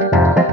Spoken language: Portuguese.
Música